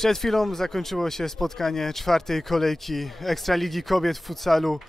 Przed chwilą zakończyło się spotkanie czwartej kolejki Ekstraligi Kobiet w futsalu,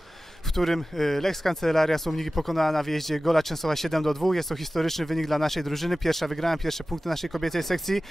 w którym y, Lex Kancelaria Słomniki pokonała na wjeździe Gola Częstochowa 7 do 2. Jest to historyczny wynik dla naszej drużyny. Pierwsza wygrana, pierwsze punkty naszej kobiecej sekcji.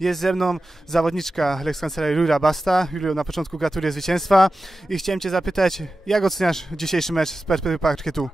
Jest ze mną zawodniczka Lex Kancelarii Julia Basta. Julio, na początku gratuluję zwycięstwa i chciałem Cię zapytać, jak oceniasz dzisiejszy mecz z perspektywy parkietu?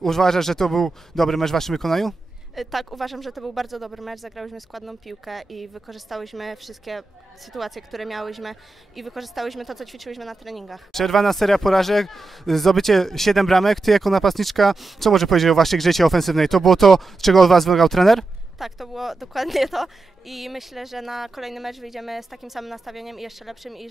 Uważasz, że to był dobry mecz w Waszym wykonaniu? Y, Tak, uważam, że to był bardzo dobry mecz. Zagrałyśmy składną piłkę i wykorzystałyśmy wszystkie sytuacje, które miałyśmy i wykorzystałyśmy to, co ćwiczyłyśmy na treningach. Przerwana seria porażek, zdobycie 7 bramek. Ty jako napastniczka, co może powiedzieć o waszej grze ofensywnej? To było to, czego od was wymagał trener? Tak, to było dokładnie to i myślę, że na kolejny mecz wyjdziemy z takim samym nastawieniem i jeszcze lepszym i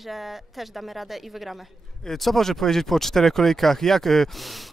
że też damy radę i wygramy. Y, Co może powiedzieć po czterech kolejkach? Jak y,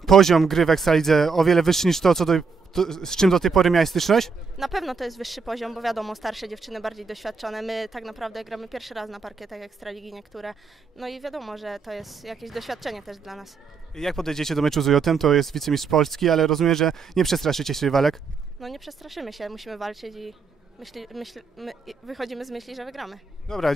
poziom gry w Ekstralidze o wiele wyższy niż to, co do, to, z czym do tej pory miałeś styczność? Na pewno to jest wyższy poziom, bo wiadomo, starsze dziewczyny bardziej doświadczone. My tak naprawdę gramy pierwszy raz na parkietach Ekstraligi niektóre. No i wiadomo, że to jest jakieś doświadczenie też dla nas. Jak podejdziecie do meczu z Jotem? To jest wicemistrz Polski, ale rozumiem, że nie przestraszycie się rywalek. No nie przestraszymy się, musimy walczyć i myśli, myśli, my, wychodzimy z myśli, że wygramy. Dobra,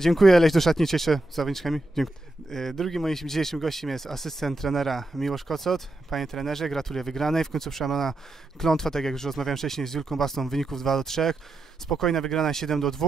dziękuję. Leć do szatni, cieszę się z zawodniczkami. Dziękuję. Y, Drugim moim dzisiejszym gościem jest asystent trenera Miłosz Kocot. Panie trenerze, gratuluję wygranej. W końcu przełamana klątwa, tak jak już rozmawiałem wcześniej z Julką Bastą, wyników 2 do 3. Spokojna wygrana 7 do 2.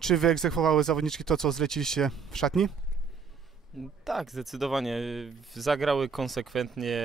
Czy wyegzekwowały zawodniczki to, co zleciliście w szatni? Tak, zdecydowanie. Zagrały konsekwentnie,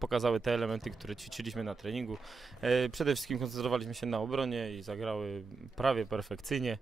pokazały te elementy, które ćwiczyliśmy na treningu. E, Przede wszystkim koncentrowaliśmy się na obronie i zagrały prawie perfekcyjnie.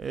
E,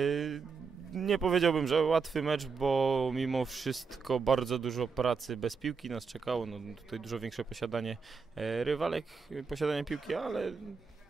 Nie powiedziałbym, że łatwy mecz, bo mimo wszystko bardzo dużo pracy bez piłki nas czekało. No, tutaj dużo większe posiadanie e, rywalek, posiadanie piłki, ale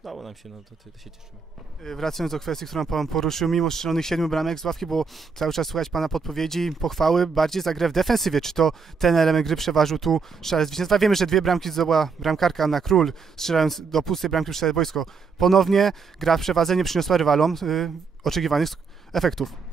dało nam się, no to, to się cieszymy. Y, Wracając do kwestii, którą Pan poruszył, mimo strzelonych 7 bramek z ławki było cały czas słuchać Pana podpowiedzi, pochwały bardziej za grę w defensywie. Czy to ten element gry przeważył tu szale zwycięstwa? Wiemy, że dwie bramki zdobyła bramkarka na król, strzelając do pustej bramki przez boisko. Ponownie gra w przewadze nie przyniosła rywalom y, oczekiwanych efektów.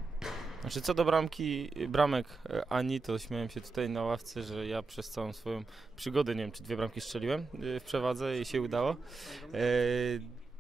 Znaczy co do bramki, bramek e, Ani, to śmiałem się tutaj na ławce, że ja przez całą swoją przygodę, nie wiem czy dwie bramki strzeliłem e, w przewadze i się udało. E,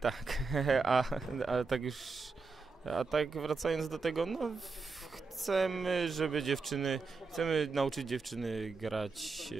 tak, a, a tak już, a tak wracając do tego, no chcemy, żeby dziewczyny, chcemy nauczyć dziewczyny grać e,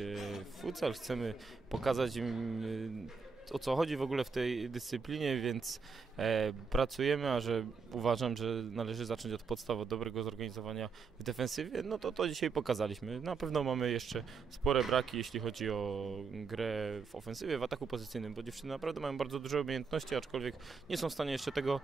w futsal, chcemy pokazać im o co chodzi w ogóle w tej dyscyplinie, więc e, pracujemy, a że uważam, że należy zacząć od podstaw, od dobrego zorganizowania w defensywie, no to to dzisiaj pokazaliśmy. Na pewno mamy jeszcze spore braki, jeśli chodzi o grę w ofensywie, w ataku pozycyjnym, bo dziewczyny naprawdę mają bardzo duże umiejętności, aczkolwiek nie są w stanie jeszcze tego,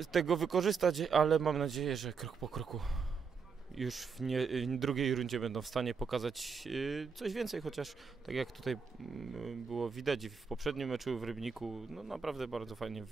e, tego wykorzystać, ale mam nadzieję, że krok po kroku już w nie, w drugiej rundzie będą w stanie pokazać y, coś więcej, chociaż tak jak tutaj mm, było widać w poprzednim meczu w Rybniku, no naprawdę bardzo fajnie,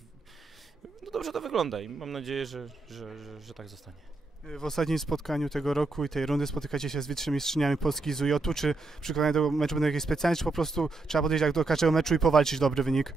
no dobrze to wygląda i mam nadzieję, że, że, że, że tak zostanie. W ostatnim spotkaniu tego roku i tej rundy spotykacie się z wicemistrzniami Polski z UJ-u. Czy przygotowania do meczu będą jakieś specjalne, czy po prostu trzeba podejść jak do każdego meczu i powalczyć dobry wynik?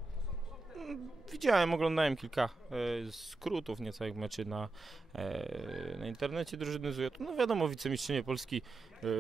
Widziałem, oglądałem kilka e, skrótów niecałych meczy na, e, na internecie drużyny z. No wiadomo, wicemistrzynie Polski,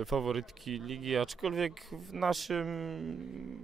e, faworytki ligi, aczkolwiek w naszym,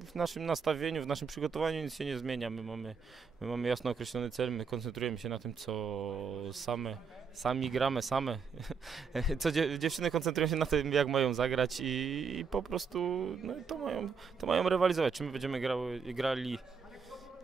w naszym nastawieniu, w naszym przygotowaniu nic się nie zmienia. My mamy, my mamy jasno określony cel, my koncentrujemy się na tym, co same, sami gramy, same. Co dzie, dziewczyny koncentrują się na tym, jak mają zagrać i, i po prostu no, to, mają, to mają rywalizować. Czy my będziemy grały, grali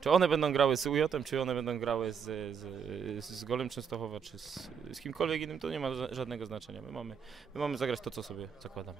czy one będą grały z UJ, czy one będą grały z, z, z Golem Częstochowa, czy z, z kimkolwiek innym, to nie ma ża- żadnego znaczenia. My mamy, my mamy zagrać to, co sobie zakładamy.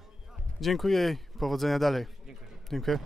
Dziękuję i powodzenia dalej. Dziękuję. Dziękuję.